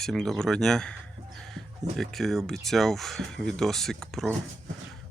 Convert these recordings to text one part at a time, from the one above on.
Всім доброго дня. Як і обіцяв відосик про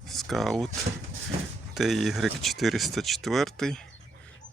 скаут TY404.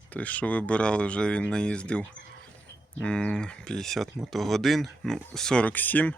Той, що вибирали, вже він наїздив 50 мотогодин, ну 47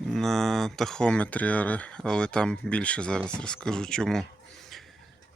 на тахометрі, але- там більше зараз розкажу чому.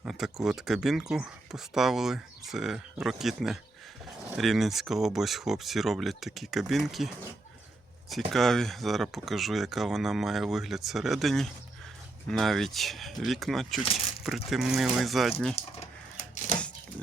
А таку от кабінку поставили. Це ракітне Рівненська область. Хлопці роблять такі кабінки цікаві. Зараз покажу, яка вона має вигляд всередині. Навіть вікна чуть притемнили задні.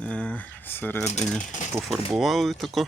Е, Всередині пофарбували тако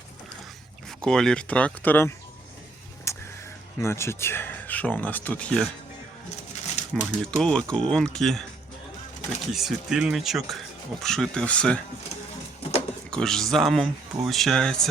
в колір трактора. Значить, що у нас тут є? Магнітола, колонки, такий світильничок, обшите все кожзамом, виходить.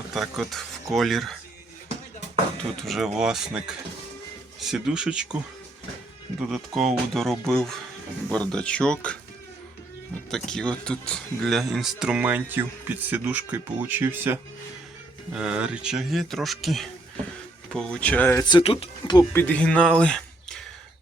Отак от в колір. Тут вже власник сідушечку додатково доробив, бардачок. От такий от тут для інструментів під сідушкою получився. Е, Рычаги трошки получається. Тут попідгинали.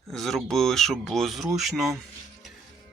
Зробили, щоб було зручно.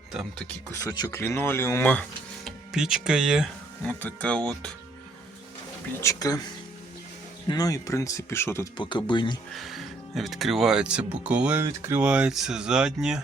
Там такий кусочок лінолеума. Пічка є. Отака от пічка. Ну і в принципі, що тут по кабині? Відкривається бокове, відкривається, заднє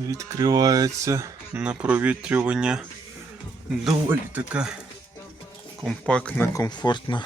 відкривається на провітрювання. Доволі така компактна, комфортна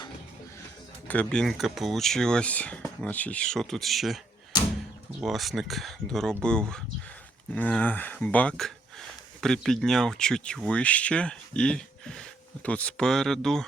кабінка получилась. Значить, що тут ще власник доробив Е, бак, припідняв чуть вище і тут спереду.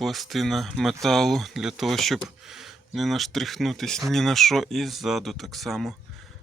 Е, пластина металу для того, щоб не наштрихнутись ні на що. І ззаду так само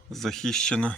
захищена.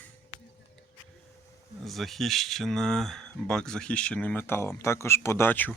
Захищена, бак захищений металом. Також подачу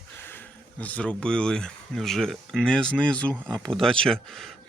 зробили вже не знизу, а подача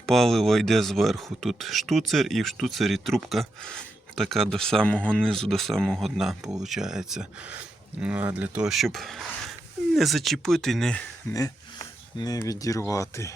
палива йде зверху. Тут штуцер і в штуцері трубка така до самого низу, до самого дна, виходить. Для того, щоб не зачепити, не, не, не відірвати.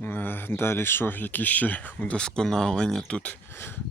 Е, Далі що, які ще вдосконалення тут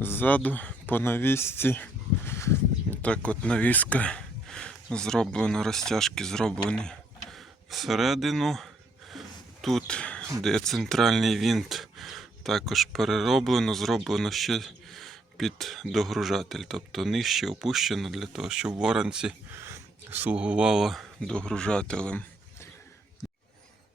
ззаду по навісці. Так от навіска зроблена, розтяжки зроблені всередину. Тут, де центральний винт, також перероблено, зроблено ще під догружатель, тобто нижче опущено для того, щоб воронці слугувало догружателем.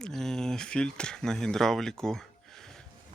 І фільтр на гідравліку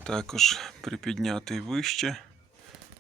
також припіднятий вище.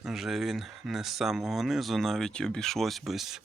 Вже він не з самого низу, навіть обійшлось без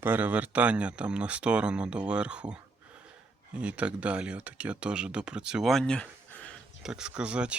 перевертання там на сторону доверху і так далі. Отаке теж допрацювання, так сказати.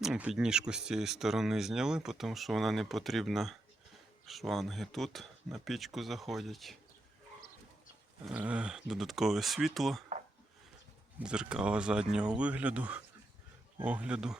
Ну, підніжку з цієї сторони зняли, тому що вона не потрібна. Шланги тут на пічку заходять. Е, Додаткове світло, дзеркало заднього вигляду, огляду.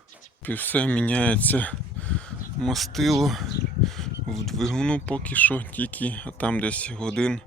І все міняється мастило. В двигуну поки що тільки, а там десь годин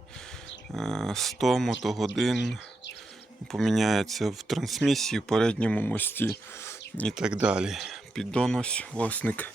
е, 100 мотогодин поміняється в трансмісії, в передньому мості і так далі. Піддон ось власник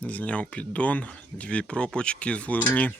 зняв піддон, дві пропочки зливні,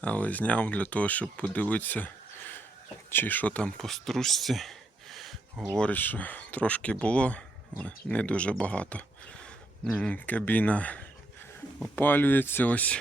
але зняв для того, щоб подивитися, чи що там по стружці. Говорить, що трошки було, але не дуже багато. Кабіна опалюється ось.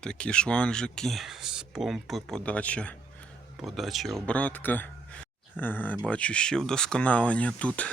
Такі шланжики з помпи, подача, подача обратка. Ага, бачу ще вдосконалення тут.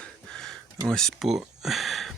Ось по,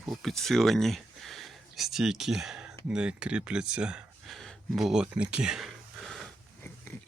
по підсиленні стійки, де кріпляться болотники.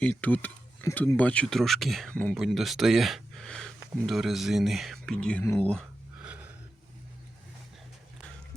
І тут, тут бачу трошки, мабуть, достає до резини, підігнуло.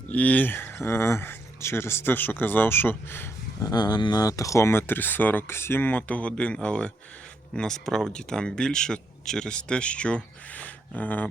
І е, через те, що казав, що е, на тахометрі 47 мотогодин, але насправді там більше через те, що е,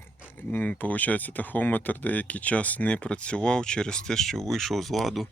Получається, тахометр деякий час не працював через те, що вийшов з ладу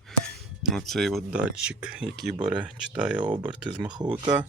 оцей от датчик, який бере, читає оберти з маховика.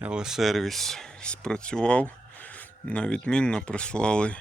Але сервіс спрацював. На відмінно прислали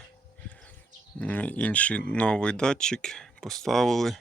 інший новий датчик, поставили.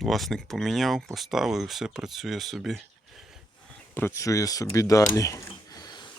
Власник поміняв, поставив і все працює собі. Працює собі далі.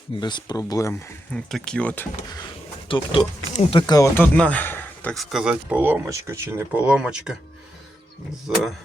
Без проблем. Такі от. Тобто, така от одна, так сказати, поломочка чи не поломочка. За,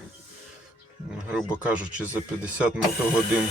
грубо кажучи, за 50 мотогодин.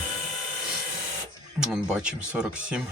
Бачимо 47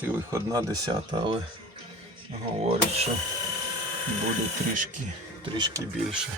цілих одна десята, але говорить, що буде трішки, трішки більше.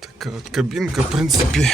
Така от кабінка, в принципі,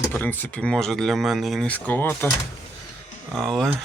в принципі, може для мене і низьковата, але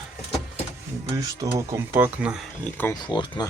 більш того компактна і комфортна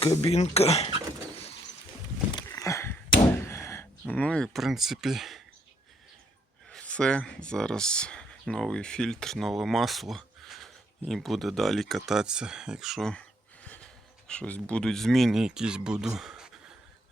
кабінка. Ну і в принципі все. Зараз новий фільтр, нове масло і буде далі кататися. Якщо щось будуть зміни, якісь буду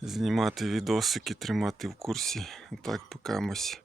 знімати відосики, тримати в курсі. Так покамось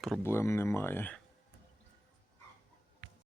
проблем немає.